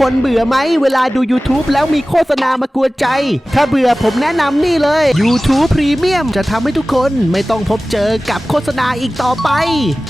คนเบื่อไหมเวลาดู YouTube แล้วมีโฆษณามากวนใจ ถ้าเบื่อผมแนะนำนี่เลย YouTube Premium จะทำให้ทุกคนไม่ต้องพบเจอกับโฆษณาอีกต่อไป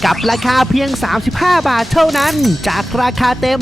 กับราคาเพียง 35 บาทเท่านั้น จากราคาเต็ม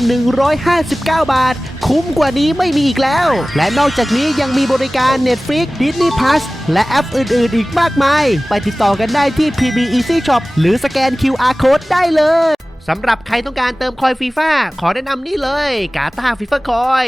159 บาท คุ้มกว่านี้ไม่มีอีกแล้ว และนอกจากนี้ยังมีบริการ Netflix Disney Plus และแอปอื่นๆ อีกมากมาย ไปติดต่อกันได้ที่ PB Easy Shop หรือสแกน QR Code ได้เลย สำหรับใครต้องการเติมคอยฟีฟ่าขอแนะนำนี่เลยกาตาฟีฟ่าคอย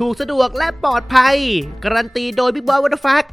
ถูกสะดวกและปลอดภัย การันตีโดย Big Boy w a t e r f u c k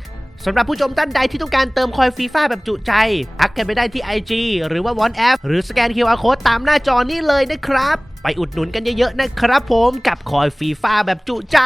สำหรับผู้ชมท่านใดที่ต้องการเติมคอยฟีฟ่าแบบจุใจ อักกันไปได้ที่ IG หรือว่า w a t s a p หรือสแกน QR Code ตามหน้าจอนี้เลยนะครับ ไปอุดหนุนกันเยอะๆนะครับผมกับคอยฟีฟ่าแบบจุใจ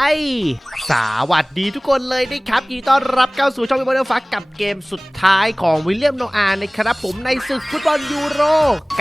สวัสดีทุกคนเลยนะครับยินดีต้อนรับเข้าสู่ช่องวิวเดอร์ฟักกับเกมสุดท้ายของวิลเลียมโนอาห์นะครับผมในศึกฟุตบอลยูโร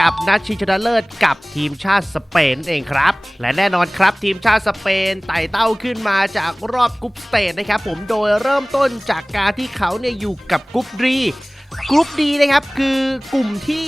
กับนัดชิงชนะเลิศกับทีมชาติสเปนนั่นเองครับ และแน่นอนครับทีมชาติสเปนไต่เต้าขึ้นมาจากรอบกรุ๊ปสเตจนะครับผมโดยเริ่มต้นจากการที่เขาเนี่ยอยู่กับกรุ๊ปดี กรุ๊ปดีนะครับคือกลุ่มที่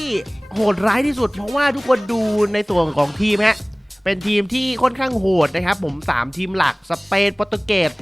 โหดร้ายที่สุด เพราะว่าทุกคนดูในส่วนของทีมฮะเป็นทีมที่ค่อนข้างโหดนะครับผม 3 ทีมหลักสเปนโปรตุเกส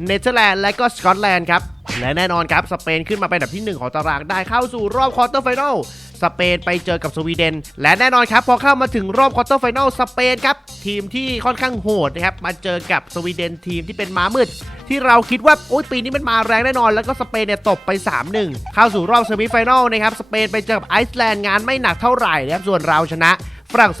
เนเธอร์แลนด์และก็สกอตแลนด์ครับและแน่นอนครับสเปนขึ้นมาเป็นอันดับที่ 1 ของตารางได้เข้าสู่รอบควอเตอร์ไฟนอล สเปนไปเจอกับสวีเดน และแน่นอนครับ พอเข้ามาถึงรอบควอเตอร์ไฟนอลสเปนครับ ทีมที่ค่อนข้างโหดนะครับ มาเจอกับสวีเดนทีมที่เป็นม้ามืด ที่เราคิดว่าโอ้ยปีนี้มันมาแรงแน่นอน แล้วก็สเปนเนี่ยตบไป 3-1 เข้าสู่รอบเซมิไฟแนลนะครับสเปนไปเจอกับไอซ์แลนด์งานไม่หนักเท่าไหร่นะครับส่วนเราชนะฝรั่งเศ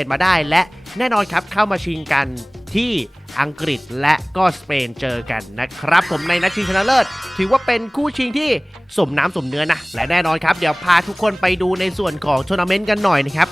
สมาได้และแน่นอนครับเข้ามาชิงกัน ที่อังกฤษและก็สเปนเจอกันนะครับ ผมในนัดชิงชนะเลิศ ถือว่าเป็นคู่ชิงที่สมน้ำสมเนื้อนะ และแน่นอนครับ เดี๋ยวพาทุกคนไปดูในส่วนของทัวร์นาเมนต์กันหน่อยนะครับ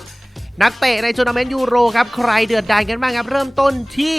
นักเตะในทัวร์นาเมนต์ยูโรครับ ใครเดือดดานกันบ้างครับ เริ่มต้นที่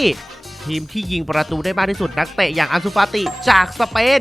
ทีมที่ยิงประตูได้มากที่สุดนักเตะอย่างอันซูฟาติจากสเปน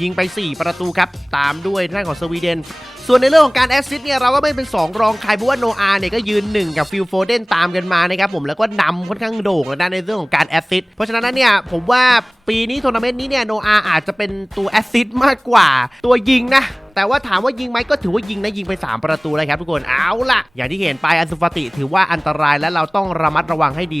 ยิงไป 4 ประตูครับ ตามด้วยท่านของสวีเดน ส่วนในเรื่องของการแอสซิสต์เนี่ยเราก็ไม่เป็น 2 รองใครเพราะว่าโนอาเนี่ยก็ยืน 1 กับฟิลโฟเดนตามกันมานะครับผมแล้วก็นำค่อนข้างโด่งแล้วนะในเรื่องของการแอสซิสต์เพราะฉะนั้นเนี่ยผมว่าปีนี้ทัวร์นาเมนต์นี้เนี่ยโนอาอาจจะเป็นตัวแอสซิสต์มากกว่าตัวยิงนะ แต่ว่าถามว่ายิงไหมก็ถือว่ายิงนะยิงไป 3 ประตูเลยครับทุกคนเอาล่ะ อย่างที่เห็นไปอันสุฟติถือว่าอันตรายและเราต้องระมัดระวังให้ดี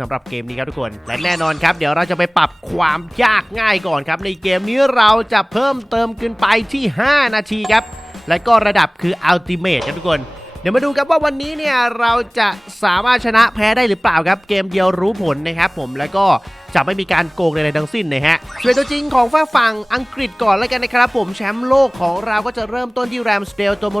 สำหรับเกมนี้ครับทุกคนและแน่นอนครับเดี๋ยวเราจะไปปรับความยากง่ายก่อนครับในเกมนี้เราจะเพิ่มเติมขึ้นไปที่ 5 นาทีครับและก็ระดับคืออัลติเมทครับทุกคน เดี๋ยวมาดูครับว่าวันนี้เนี่ยเราจะสามารถชนะแพ้ได้หรือเปล่าครับ เกมเดียวรู้ผลนะครับผมแล้วก็จะไม่มีการโกงใดๆทั้งสิ้นนะฮะส่วนตัวจริงของฝ้าฝั่งอังกฤษก่อนแล้วกันนะครับผมแชมป์โลกของเราก็จะเริ่มต้นที่แรมสเดลโตมอ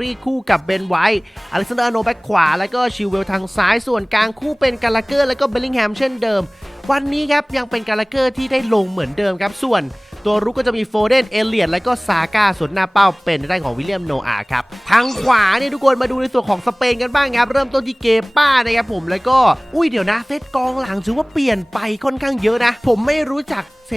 รี่คู่กับเบนไวท์อเล็กซานเดอร์โนแบ็กขวา แล้วก็ชิวเวลทางซ้ายส่วนกลางคู่เป็นกาลาเกอร์แล้วก็เบลลิงแฮมเช่นเดิม วันนี้ครับยังเป็นกาลาเกอร์ที่ได้ลงเหมือนเดิมครับส่วน ตัวรุกก็จะมีโฟเดน เอเลียนและก็ซาก้าส่วนหน้าเป้าเป็นได้ของวิลเลียมโนอาครับ ทางขวาเนี่ยทุกคนมาดูในส่วนของสเปนกันบ้างครับ เริ่มต้นที่เกป้านะครับผมแล้วก็ อุ้ยเดี๋ยวนะ เซตกองหลังถือว่าเปลี่ยนไปค่อนข้างเยอะนะ ผมไม่รู้จัก เ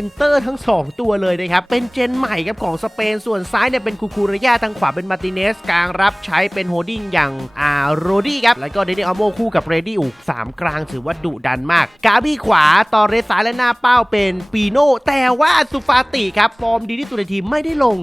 ซนเตอร์ทั้ง 2 ตัวเลยนะครับ เป็นเจนใหม่ครับของสเปน ส่วนซ้ายเนี่ยเป็นคูคูเรยาทางขวาเป็นมาติเนส กลางรับใช้เป็นโฮดดิ้งอย่างอ่าโรดี้ครับ แล้วก็เดนิอัลโมคู่กับเรดี้อูกสามกลางถือว่าดุดันมาก กาบี้ขวาตอเรสซ้ายและหน้าเป้าเป็นปีโน่แต่ว่าสุฟาติครับฟอร์มดีที่สุดในทีมไม่ได้ลง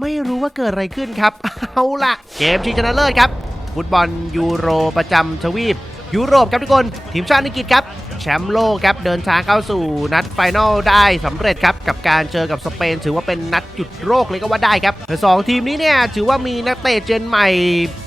ไม่รู้ว่าเกิดอะไรขึ้นครับเอาละเกมชิงชนะเลิศครับฟุตบอลยูโรประจำทวีป ยุโรปครับทุกคน ทีมชาติอังกฤษครับ แชมป์โลกครับ เดินทางเข้าสู่นัดไฟนอลได้สำเร็จครับ กับการเจอกับสเปน ถือว่าเป็นนัดจุดโรคเลยก็ว่าได้ครับสองทีมนี้เนี่ยถือว่ามีนักเตะเจนใหม่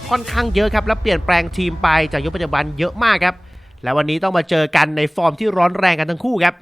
ค่อนข้างเยอะครับ และเปลี่ยนแปลงทีมไปจากยุคปัจจุบันเยอะมากครับและวันนี้ต้องมาเจอกันในฟอร์มที่ร้อนแรงกันทั้งคู่ครับ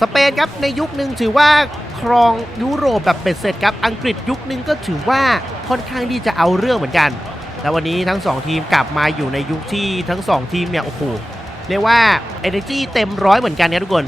สเปนครับในยุคหนึ่งถือว่าครองยุโรปแบบเป็ดเสร็จครับ อังกฤษยุคหนึ่งก็ถือว่าค่อนข้างที่จะเอาเรื่องเหมือนกัน แล้ววันนี้ทั้ง 2 ทีมกลับมาอยู่ในยุคที่ทั้ง 2 ทีมเนี่ยโอ้โหเรียกว่า energy เต็มร้อยเหมือนกันครับทุกคน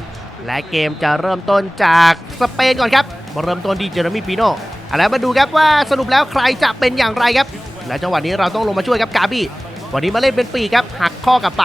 และเกมจะเริ่มต้นจากสเปนก่อนครับมาเริ่มต้นที่เจอร์มี่ปีโน่เอาแล้วมาดูครับว่าสรุปแล้วใครจะเป็นอย่างไรครับ และจังหวะนี้เราต้องลงมาช่วยครับกาบี้วันนี้มาเล่นเป็นปีครับหักข้อกลับไป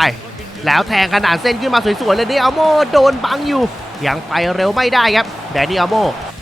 แล้วแทงขนาดเส้นขึ้นมาสวยๆเลยนี่อัลโมโดนบังอยู่ยังไปเร็วไม่ได้ครับแดนนี่อัลโม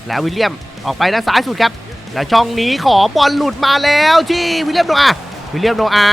แล้ววิลเลียมออกไปด้านซ้ายสุดครับ แล้วช่องนี้ขอบอลหลุดมาแล้วที่วิลเลียมโนอาห์ วิลเลียมโนอา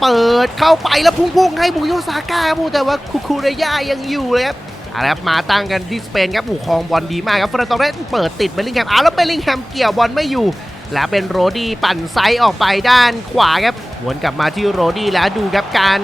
เปิดเข้าไปแล้วพุ่งๆให้บุโยซาก้าครับแต่ว่าคูคูเรย่ายังอยู่เลยครับอาครับมาตั้งกันที่สเปนครับผูครองบอลดีมากครับฟรานตอเรสเปิดติดเบลลิงแฮมอ้าวแล้วเบลลิงแฮมเกี่ยวบอลไม่อยู่ แล้วเป็นโรดี้ปั่นไซส์ออกไปด้านขวาครับวนกลับมาที่โรดี้แล้วดูครับการ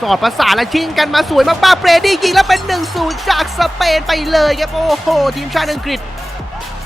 สอดประสานและชิงกันมาสวยมากๆเบรดี้ยิงแล้วเป็น 1-0 จากสเปนไปเลยครับโอ้โหทีมชาติอังกฤษ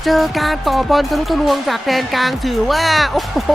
เจอการต่อบอลทะลุทะลวงจากแดนกลางถือว่า โอ้โห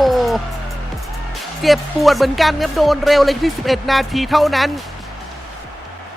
เจ็บปวดเหมือนกันครับโดนเร็วเลยที่ 11 นาทีเท่านั้น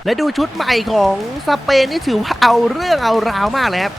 และดูชุดใหม่ของสเปนนี่ถือว่าเอาเรื่องเอาราวมากเลยครับ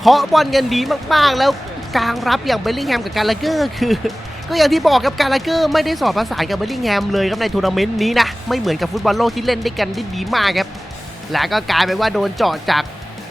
เคาะบอลกันดีมากๆ แล้วกลางรับอย่างเบลลิงแฮมกับการลาเกอร์คือ ก็อย่างที่บอกครับการลาเกอร์ไม่ได้สอดประสานกับเบลลิงแฮมเลยครับในทัวร์นาเมนต์นี้นะไม่เหมือนกับฟุตบอลโลกที่เล่นได้กันได้ดีมากครับแล้วก็กลายเป็นว่าโดนเจาะจาก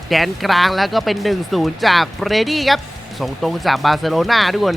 แดนกลางแล้วก็เป็น 1-0 จากเบรดี้ครับส่งตรงจากบาร์เซโลนาทุกคน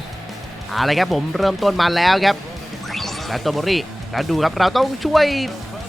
เอาละครับผมเริ่มต้นมาแล้วครับและโตโมรี่แล้วดูครับเราต้องช่วย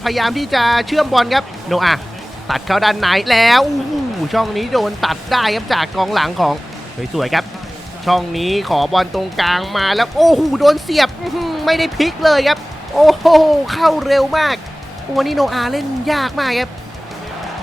พยายามที่จะเชื่อมบอลครับโนอาตัดเข้าด้านในแล้วอู้หูช่องนี้โดนตัดได้ครับจากกองหลังของสวยๆครับ ช่องนี้ขอบอลตรงกลางมาแล้วโอ้โหโดนเสียบไม่ได้พลิกเลยครับ โอ้โหเข้าเร็วมากวันนี้โนอาเล่นยากมากครับ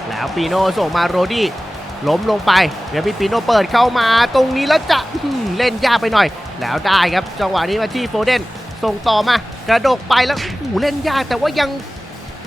แล้วปีโนส่งมาโรดี้ ล้มลงไป เดี๋ยวพี่ปีโนเปิดเข้ามาตรงนี้แล้วจะเล่นยากไปหน่อย แล้วได้ครับจังหวะนี้มาที่โฟเดนส่งต่อมากระโดกไปแล้วโอ้เล่นยากแต่ว่ายัง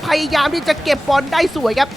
พยายามที่จะเก็บบอลได้สวยครับ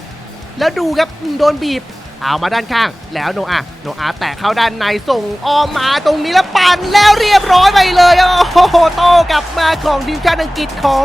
แล้วดูครับโดนบีบเอามาด้านข้าง แล้วโนอาโนอาแตะเข้าด้านในส่งอ้อมมาตรงนี้แล้วปั่นแล้วเรียบร้อยไปเลยโอ้โหโตกลับมาของทีมชาติอังกฤษของ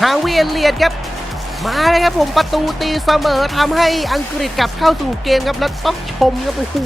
ฮาวิเอเลียนครับ มาเลยครับผมประตูตีเสมอทำให้อังกฤษกลับเข้าสู่เกมครับแล้วต้องชมครับโอ้โห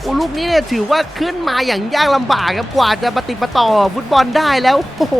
โอ้ลูกนี้เนี่ยถือว่าขึ้นมาอย่างยากลำบากครับกว่าจะปฏิปต่อฟุตบอลได้แล้วโอ้โห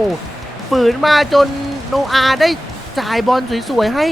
ฝืนมาจนโนอาได้จ่ายบอลสวยๆให้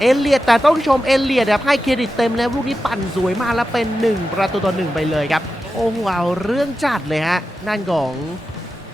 เอเลียดแต่ต้องชมเอเลียดครับให้เครดิตเต็มแล้วลูกนี้ปั่นสวยมากแล้วเป็น 1 ประตูต่อหนึ่งไปเลยครับ โอ้โหเอาเรื่องจัดเลยฮะนั่นของ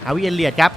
ฮาวิเอเลียดครับ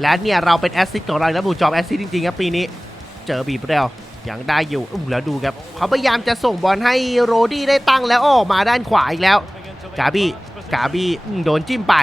และเนี่ยเราเป็นแอสซิสต์ของเราแล้วบูจอบแอสซิสต์จริงๆครับปีนี้ เจอบีบเร็วยังได้อยู่อู้แล้วดูครับเขาพยายามจะส่งบอลให้โรดี้ได้ตั้งแล้วออกมาด้านขวาอีกแล้ว กาบี้กาบี้อืมโดนจิ้มไป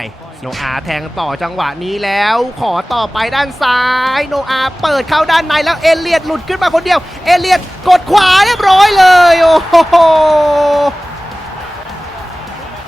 โนอาแทงต่อจังหวะนี้แล้ว ขอต่อไปด้านซ้าย โนอาเปิดเข้าด้านในแล้วเอเลียดหลุดขึ้นมาคนเดียว เอเลียดกดขวาเรียบร้อยเลย โอ้โห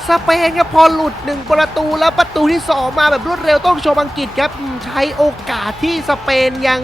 สเปนครับพอหลุดหนึ่งประตูแล้วประตูที่ 2 มาแบบรวดเร็วต้องชมอังกฤษครับใช้โอกาสที่สเปนยัง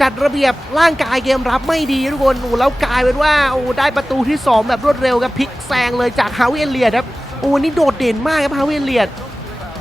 จัดระเบียบร่างกายเกมรับไม่ดีทุกคนโอ้แล้วกลายเป็นว่าโอ้ได้ประตูที่ 2 แบบรวดเร็วครับพลิกแซงเลยจากฮาวิเอเลียดครับโอ้นี่โดดเด่นมากครับฮาวิเอเลียด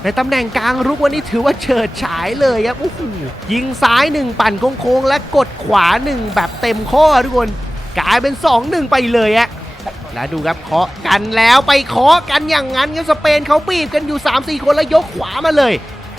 ในตำแหน่งกลางรุกวันนี้ถือว่าเฉิดฉายเลยครับโอ้โหยิงซ้ายหนึ่งปั่นโค้งๆและกดขวาหนึ่งแบบเต็มข้อทุกคนกลายเป็น 2-1 ไปเลยอะแล้วดูครับเคาะกันแล้วไปเคาะกันอย่างนั้นครับสเปนเขาบีบกันอยู่ 3-4 คนแล้วยกขวามาเลย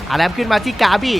อาแลมขึ้นมาที่กาบี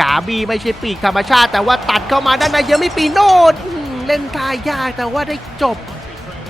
กาบีไม่ใช่ปีกธรรมชาติแต่ว่าตัดเข้ามาด้านในยังไม่ปีโน่อื้อหือเล่นท่ายากแต่ว่าได้จบ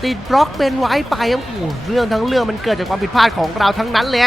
ติดบล็อกเป็นไว้ไปโอ้โหเรื่องทั้งเรื่องมันเกิดจากความผิดพลาดของเราทั้งนั้นเลย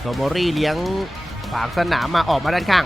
โตโมรี่เลี้ยงขวางสนามมาออกมาด้านข้าง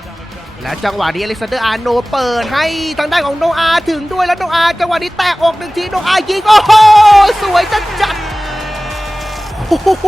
แล้วจังหวะนี้อเล็กซานเดอร์อาร์โนเปิดให้ทางด้านของโนอาถึงด้วยแล้วโนอาจังหวะนี้แตะออกหนึ่งทีโนอายิงโอ้โหสวยจัดจัดโอ้โห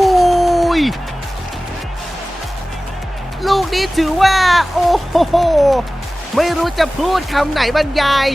ถือว่าโอ้โห ไม่รู้จะพูดคำไหนบรรยาย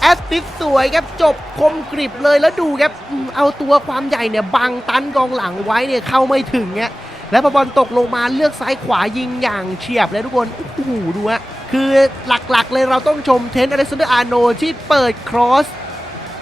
แอสซิสสวยครับจบคมกริบเลยแล้วดูครับเอาตัวความใหญ่เนี่ยบังตันกองหลังไว้เนี่ยเข้าไม่ถึงเนี่ยแล้วพอบอลตกลงมาเลือกซ้ายขวายิงอย่างเฉียบเลยทุกคนโอ้โหดูฮะคือหลักๆเลยเราต้องชมเทนอเล็กซานเดอร์อาโนที่เปิดครอส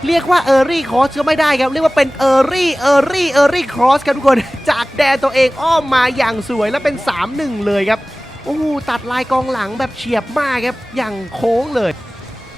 เรียกว่าเออร์รี่ครอสก็ไม่ได้ครับ เรียกว่าเป็นเออร์รี่เออร์รี่เออร์รี่ครอสครับทุกคน จากแดนตัวเองอ้อมมาอย่างสวยแล้วเป็น 3-1 เลยครับ โอ้โหตัดลายกองหลังแบบเฉียบมากครับ อย่างโค้งเลย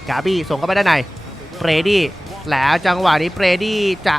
กาบี้ส่งเข้าไปด้านในเฟรดี้แล้วจังหวะนี้เฟรดี้จะ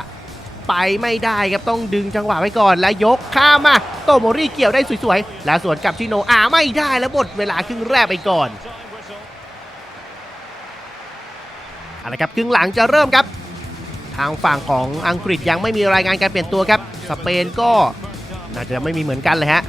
ไปไม่ได้ครับต้องดึงจังหวะไว้ก่อนแล้วยกข้ามมาโตโมรี่เกี่ยวได้สวยๆ แล้วสวนกับชิโนอาไม่ได้แล้วหมดเวลาครึ่งแรกไปก่อนอาละครับครึ่งหลังจะเริ่มครับ ทางฝั่งของอังกฤษยังไม่มีรายงานการเปลี่ยนตัวครับ สเปนก็น่าจะไม่มีเหมือนกันเลยฮะ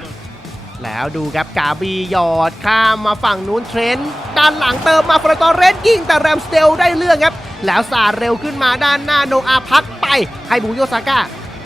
แล้วดูครับกาบีหยอดข้ามมาฝั่งนู้นเทรนต์ด้านหลังเติมมาฟรตอเรสยิงแต่แรมสเตลได้เรื่องครับ แล้วสาดเร็วขึ้นมาด้านหน้าโนอาพักไป ให้บุโยซาก้า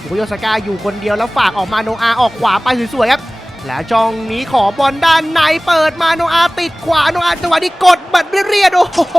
บุโยซาก้าอยู่คนเดียวแล้วฝากออกมาโนอาออกขวาไปสวยๆครับแล้วจองนี้ขอบอลด้านในเปิดมาโนอาติดขวาโนอาจังหวะนี้กดบัดเรียดๆโอ้โห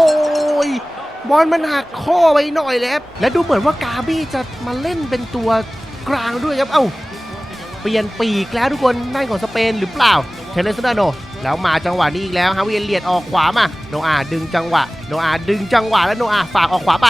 บอลมันหักข้อไปหน่อยเลยครับและดูเหมือนว่ากาบี้จะมาเล่นเป็นตัวกลางด้วยครับเอ้า ปลี่ยนปีกแล้วทุกคนนั่นของสเปนหรือเปล่าเทเลสนาโนแล้วมาจังหวะนี้อีกแล้วฮาวิเอเลียดออกขวามาโนอาดึงจังหวะโนอาดึงจังหวะแล้วโนอาฝากออกขวาไป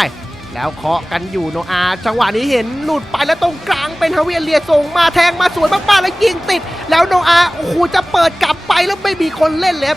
แล้วเคาะกันอยู่โนอาจังหวะนี้เห็นหลุดไปแล้วตรงกลางเป็นฮาวิเอเลียดส่งมาแทงมาสวยมากๆแล้วยิงติด แล้วโนอาโอ้โหจะเปิดกลับไปแล้วไม่มีคนเล่นเลย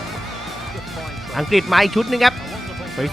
อังกฤษมาอีกชุดหนึงครับ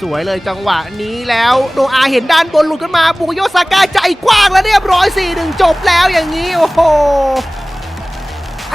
สวยๆเลยจังหวะนี้แล้วโนอาเห็นด้านบนหลุดขึ้นมาบุกโยซาก้าใจกว้างแล้วเรียบร้อย4ี่หนึ่งจบแล้วอย่างนี้ โอ้โห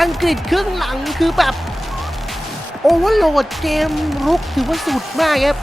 อังกฤษครึ่งหลังคือแบบโอเวอร์โหลดเกมรุกถือว่าสุดมากครับ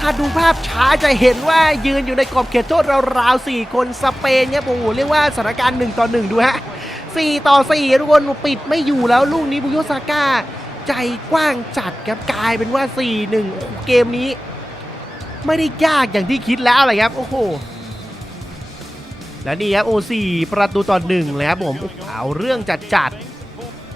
ถ้าดูภาพช้าจะเห็นว่ายืนอยู่ในกรอบเขตโทษราวๆ 4 คนสเปนเนี่ยโอ้โหเรียกว่าสถานการณ์ 1 ต่อ 1 ดูฮะ 4 ต่อ 4 ทุกคนปิดไม่อยู่แล้วลูกนี้บุกโยซาก้า ใจกว้างจัดครับกลายเป็นว่า 4-1โอ้เกมนี้ ไม่ได้ยากอย่างที่คิดแล้วเลยครับ โอ้โหและนี่ครับโอซีประตูต่อหนึ่งเลยครับผมเอาเรื่องจัดจัด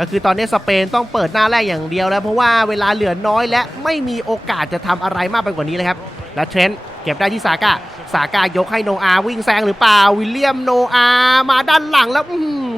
ก็คือตอนนี้สเปนต้องเปิดหน้าแรกอย่างเดียวแล้ว เพราะว่าเวลาเหลือน้อยและไม่มีโอกาสจะทำอะไรมากไปกว่านี้เลยครับ และเทรนต์เก็บได้ที่ซาก้าซาก้ายกให้โนอาวิ่งแซงหรือเปล่า วิลเลียมโนอามาด้านหลังแล้ว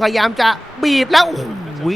พยายามจะบีบแล้วโอ้โห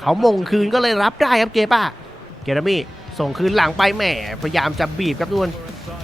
เขามงคืนก็เลยรับได้ครับเกป้าเกรามี่ส่งคืนหลังไปแหมพยายามจะบีบครับทุกคน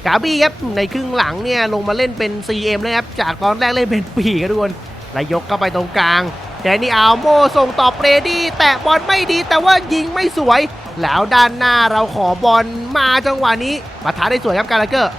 กาบี้ครับในครึ่งหลังเนี่ยลงมาเล่นเป็น CM เลยครับจากตอนแรกเล่นเป็นปีกครับทุกคนแล้วยกเข้าไปตรงกลาง ดนนี่อัลโมส่งต่อเปรดี้แตะบอลไม่ดีแต่ว่ายิงไม่สวย แล้วด้านหน้าเราขอบอลมาจังหวะนี้ปะทะได้สวยครับการ์ลเกอร์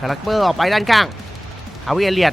การ์ลเกอร์ออกไปด้านข้างฮาวิเอเลียด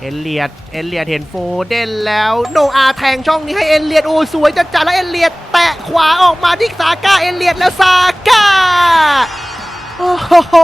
เอเลียดเอเลียดเห็นโฟเดนแล้วโนอาแทงช่องนี้ให้เอเลียดโอ้สวยจัดจ้าแล้วเอเลียดแตะขวาออกมาที่ซาก้าเอเลียดแล้วซาก้าโอ้โห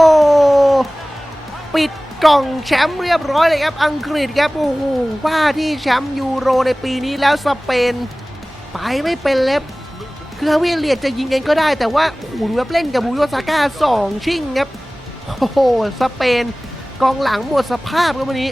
ปิด กล่องแชมป์เรียบร้อยเลยครับอังกฤษครับโอ้โหว่าที่แชมป์ยูโรในปีนี้แล้วสเปน ไปไม่เป็นเล็บคือฮาวิเลียดจะยิงเองก็ได้ แต่ว่าโอ้โหดูแบบเล่นกับบูโยซาก้าสองชิ่งครับโอ้โหสเปนกองหลังหมดสภาพครับวันนี้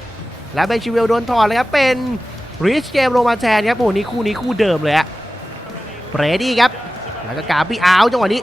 และเบนชิเวลโดนถอดเลยครับเป็นริชเกมลงมาแทนครับโอ้โหนี่คู่นี้คู่เดิมเลยอะเบรดี้ครับ แล้วก็กาบี้อาวจังหวะนี้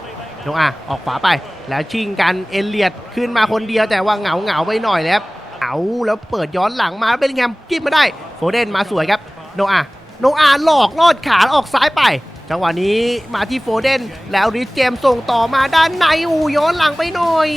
นอาออกขวาไป แล้วชิงกันเอเลียดขึ้นมาคนเดียวแต่ว่าเหงาเหงาไปหน่อยเลยครับเอาแล้วเปิดย้อนหลังมาเป็นแงมกิ้มมาได้โฟเดนมาสวยครับโนอาโนอาหลอกลอดขาออกซ้ายไปจังหวะนี้มาที่โฟเดนแล้วริชเจมส่งต่อมาด้านในอูย้อนหลังไปหน่อย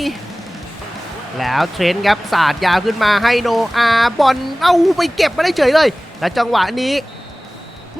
แล้วเทรนต์ครับสาดยาวขึ้นมาให้โนอาบอลเอาไปเก็บมาได้เฉยเลย และจังหวะนี้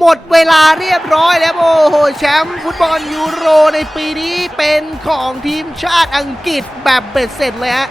หมดเวลาเรียบร้อยแล้วโอ้โหแชมป์ฟุตบอลยูโรในปีนี้เป็นของทีมชาติอังกฤษแบบเบ็ดเสร็จเลยฮะ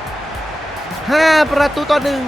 5ประตูต่อหนึ่ง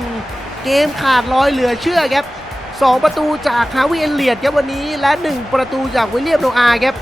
เกมขาดลอยเหลือเชื่อครับ 2 ประตูจากฮาวิเอเลียดครับวันนี้และ 1 ประตูจากวิลเลียมโนอาครับ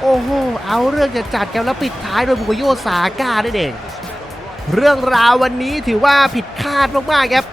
โอ้โหเอาเรื่องจะจัดกันแล้วปิดท้ายโดยบุกโยสาก้าได้เองเรื่องราววันนี้ถือว่าผิดคาดมากๆครับ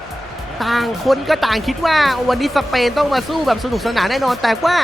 ต่างคนก็ต่างคิดว่าวันนี้สเปนต้องมาสู้แบบสนุกสนานแน่นอน แต่ว่า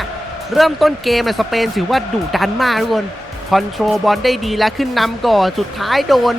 เริ่มต้นเกมเนี่ยสเปนถือว่าดุดันมากทุกคนคอนโทรลบอลได้ดีและขึ้นนำก่อนสุดท้ายโดน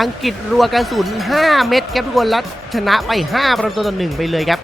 อังกฤษรัวกระสุน 5 เม็ดครับทุกคนแล้วชนะไป 5 ประตูต่อหนึ่งไปเลยครับ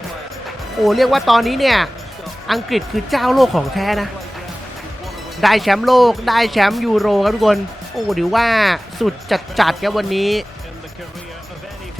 โอ้เรียกว่าตอนนี้เนี่ยอังกฤษคือเจ้าโลกของแท้นะ ได้แชมป์โลกได้แชมป์ยูโรครับทุกคน โอ้ถือว่าสุดจัดๆครับวันนี้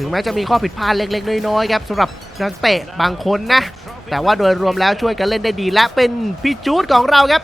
ถึงแม้จะมีข้อผิดพลาดเล็กๆ น้อยๆครับสำหรับนักเตะบางคนนะ แต่ว่าโดยรวมแล้วช่วยกันเล่นได้ดีและเป็นพี่จูดของเราครับ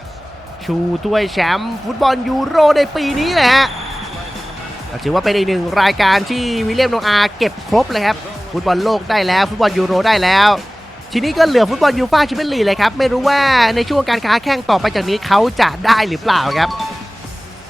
ชูถ้วยแชมป์ฟุตบอลยูโรในปีนี้เลยฮะถือว่าเป็นอีกหนึ่งรายการที่วิลเลียมโนอาห์เก็บครบเลยครับฟุตบอลโลกได้แล้วฟุตบอลยูโรได้แล้วทีนี้ก็เหลือฟุตบอลยูฟ่าแชมเปี้ยนลีกเลยครับ ไม่รู้ว่าในช่วงการค้าแข่งต่อไปจากนี้เขาจะได้หรือเปล่าครับ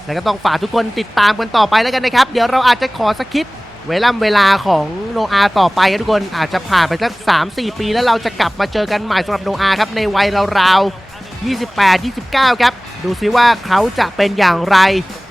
แล้วก็ต้องฝากทุกคนติดตามกันต่อไปแล้วกันนะครับ เดี๋ยวเราอาจจะขอสคริปต์ เวลาเวลาของโนอาต่อไปครับทุกคนอาจจะผ่านไปสัก 3-4 ปี แล้วเราจะกลับมาเจอกันใหม่สำหรับโนอาครับในวัยราวๆ28 29 ครับ ดูซิว่าเขาจะเป็นอย่างไร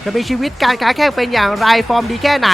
จะมีชีวิตการค้าแข่งเป็นอย่างไร ฟอร์มดีแค่ไหน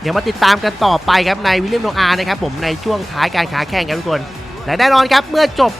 เดี๋ยวมาติดตามกันต่อไปครับในวิลเลียมโนอานะครับผมในช่วงท้ายการค้าแข่งครับทุกคน และแน่นอนครับเมื่อจบ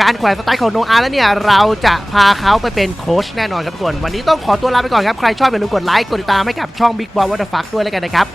การแขวนสไตล์ของโนอาแล้วเนี่ย เราจะพาเขาไปเป็นโค้ชแน่นอนครับทุกคน วันนี้ต้องขอตัวลาไปก่อนครับ ใครชอบอย่าลืมกดไลค์ กดติดตามให้กับช่อง Big Ball What the Fuck ด้วยแล้วกันนะครับ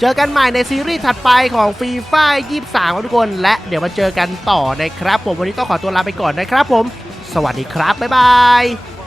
เจอกันใหม่ในซีรีส์ถัดไปของฟีฟ่า23ครับทุกคน และเดี๋ยวมาเจอกันต่อนะครับผมวันนี้ต้องขอตัวลาไปก่อนนะครับผม สวัสดีครับ บ๊ายบาย